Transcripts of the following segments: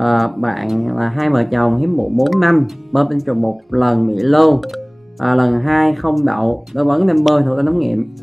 à, bạn là hai vợ chồng hiếm muộn 4 năm bơm tinh trùng một lần bị lưu à, lần hai không đậu tư vẫn nên bơm tinh ống nghiệm.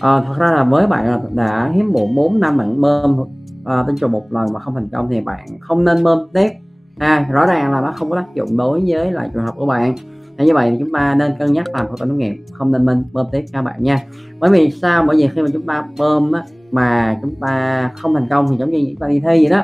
À, thật ra là với bạn là đã hiếm muộn 4 năm bạn bơm ờ, à, tinh trùng một lần mà không thành công thì bạn không nên bơm tiếp. À, rõ ràng là nó không có tác dụng đối với lại trường hợp của bạn. Thế như vậy thì chúng ta nên cân nhắc làm phẫu thuật ống nghiệm không nên mình bơm tiếp các bạn nha. Bởi vì sao? Bởi vì khi mà chúng ta bơm á, mà chúng ta không thành công thì giống như chúng ta đi thi vậy đó.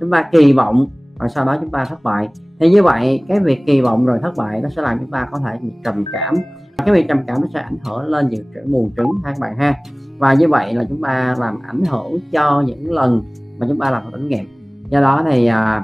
Chúng ta kỳ vọng và sau đó chúng ta thất bại. Thì như vậy cái việc kỳ vọng rồi thất bại nó sẽ làm chúng ta có thể bị trầm cảm. Cái việc trầm cảm nó sẽ ảnh hưởng lên những cái buồn trứng hai bạn ha. Và như vậy là chúng ta làm ảnh hưởng cho những lần mà chúng ta làm thử nghiệm. Do đó thì à,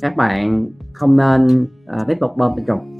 các bạn không nên à, tiếp tục bơm tinh trùng.